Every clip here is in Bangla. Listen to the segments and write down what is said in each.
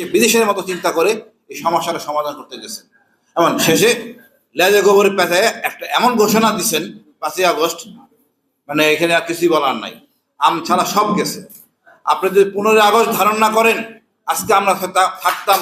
সে বিদেশের মতো চিন্তা করে এই সমস্যাটা সমাধান করতে গেছেন। এমন শেষে লেজে গোবরের পেঁচায় একটা এমন ঘোষণা দিচ্ছেন পাঁচই আগস্ট মানে এখানে আর কিছুই বলার নাই। আম ছাড়া সব গেছে। আপনি যদি পনেরোই আগস্ট ধারণ না করেন, আজকে আমরা থাকতাম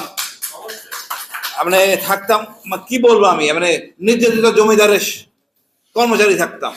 মানে থাকতাম কি বলব আমি? মানে নির্যাতিত জমিদারের কর্মচারী থাকতাম।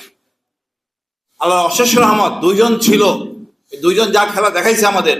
আল্লাহ অশেষ রহমত, দুইজন ছিল। দুইজন যা খেলা দেখাইছে আমাদের,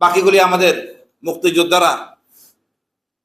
বাকিগুলি আমাদের মুক্তিযোদ্ধারা,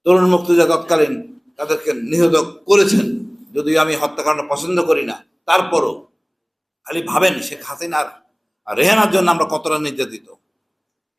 তরুণ মুক্তিযোদ্ধা তৎকালীন তাদেরকে নিহত করেছেন। যদিও আমি হত্যাকাণ্ড পছন্দ করি না, তারপরও খালি ভাবেন শেখ হাসিনার রেহানার জন্য আমরা কতটা নির্যাতিত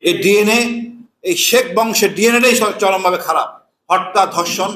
এই ডিএনএ, এই শেখ বংশের ডিএনএটাই চরমভাবে খারাপ। হত্যা, ধর্ষণ,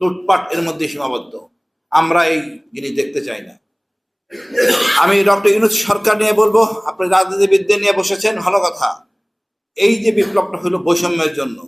লুটপাট এর মধ্যে সীমাবদ্ধ। আমরা এই জিনিস দেখতে চাই না। আমি ডক্টর ইউনুস সরকার নিয়ে বলব, আপনি রাজনীতিবিদদের নিয়ে বসেছেন, ভালো কথা। এই যে বিপ্লবটা হলো বৈষম্যের জন্য,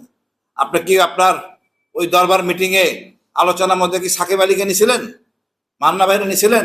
আপনি কি আপনার ওই দরবার মিটিংয়ে আলোচনার মধ্যে কি সাকিব আলীকে নিছিলেন? মান্না ভাইরে নিছিলেন?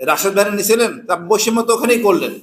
রাশেদ ভাইরে নিছিলেন? তা বৈষম্য তো ওখানেই করলেন।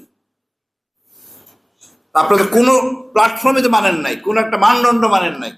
আপনারা তো কোনো প্ল্যাটফর্মে তো মানেন নাই, কোনো একটা মানদণ্ড মানেন নাই।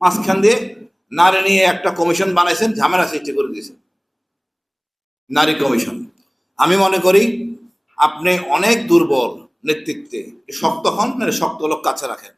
মাঝখান দিয়ে নারী নিয়ে একটা কমিশন বানাইছেন, ঝামেলা সৃষ্টি করে দিয়েছেন। নারী কমিশন আমি মনে করি আপনি অনেক দুর্বল নেতৃত্বে। শক্ত হন শক্ত লোক কাছে রাখেন।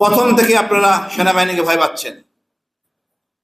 প্রথম থেকে আপনারা সেনাবাহিনীকে ভয় পাচ্ছেন।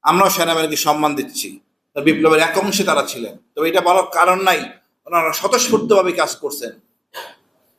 আমরাও সেনাবাহিনীকে সম্মান দিচ্ছি। বিপ্লবের এক অংশে তারা ছিলেন। তবে এটা বলার কারণ নাই, ওনারা স্বতঃস্ফূর্তভাবে কাজ করছেন।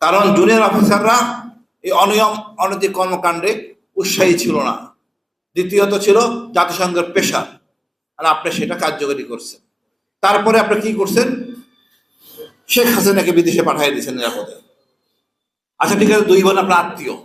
কারণ জুনিয়র অফিসাররা এই অনিয়ম, অনৈতিক কর্মকাণ্ডে উৎসাহী ছিল না। দ্বিতীয়ত ছিল জাতিসংঘের পেশা, আর আপনি সেটা কার্যকরী করছেন। তারপরে আপনি কি করছেন? শেখ হাসিনাকে বিদেশে পাঠিয়ে দিয়েছেন নিরাপদে। আচ্ছা ঠিক আছে, দুই বোন আপনার আত্মীয়।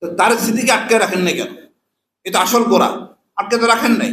তো তার স্মৃতিকে আটকে রাখেন নাই কেন? এটা আসল করা। আটকে তো রাখেন নাই।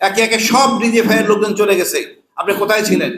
একে একে সব ডিজিএফআই এর লোকজন চলে গেছে। আপনি কোথায় ছিলেন?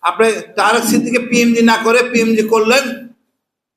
আপনি তার স্মৃতিকে পিএমজি না করে পিএমজি করলেন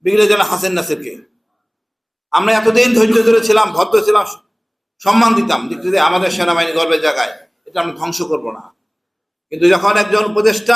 ব্রিগেডিয়ার জেনারেল হাসেন নাসিরকে। আমরা এতদিন ধৈর্য ধরে ছিলাম, ভদ্র ছিলাম, সম্মান দিতাম। যে আমাদের সেনাবাহিনী গর্বের জায়গায়। এটা আমরা ধ্বংস করব না। কিন্তু যখন একজন উপদেষ্টা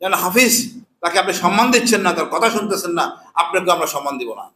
যেন হাফিজ, তাকে আপনি সম্মান দিচ্ছেন না, তার কথা শুনতেছেন না আপনাকে আমরা সম্মান দিব না।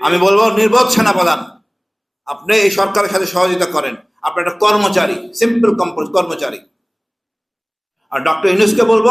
আমি বলব, নির্বোধ সেনাপ্রধান, আপনি এই সরকারের সাথে সহযোগিতা করেন। আপনি একটা কর্মচারী সিম্পল কর্মচারী। আর ডক্টর ইউনুসকে বলব,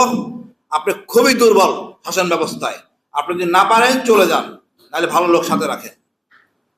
আপনি খুবই দুর্বল শাসন ব্যবস্থায়। আপনি যদি না পারেন, চলে যান, নাহলে ভালো লোক সাথে রাখেন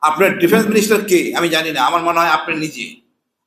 আপনার ডিফেন্স মিনিস্টার কে? আমি জানি না, আমার মনে হয় আপনি নিজে।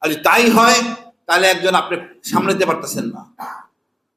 আর যদি তাই হয়, তাহলে একজন আপনি সামনে দিতে পারতেছেন না।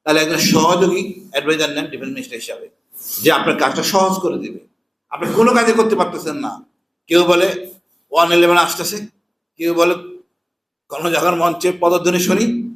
তাহলে একজন সহযোগী অ্যাডভাইজার নেন ডিফেন্স মিনিস্টার হিসাবে। যে আপনার কাজটা সহজ করে দেবে। আপনি কোনো কাজে করতে পারতেছেন না। কেউ বলে, ওয়ান ইলেভেন আসতেছে। কেউ বলে কোনো জায়গার মঞ্চে পদধ্বনি শুনি।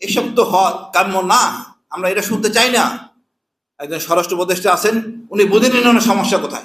এসব তো কাম্য না। আমরা এটা শুনতে চাই না। একজন স্বরাষ্ট্র উপদেষ্টা আছেন, উনি বুঝে ওনার সমস্যা কোথায়।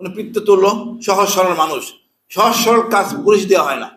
উনি পিত্ত তুল্য সহজ সরল মানুষ। সহজ সরল কাজ পুলিশ দেওয়া হয় না।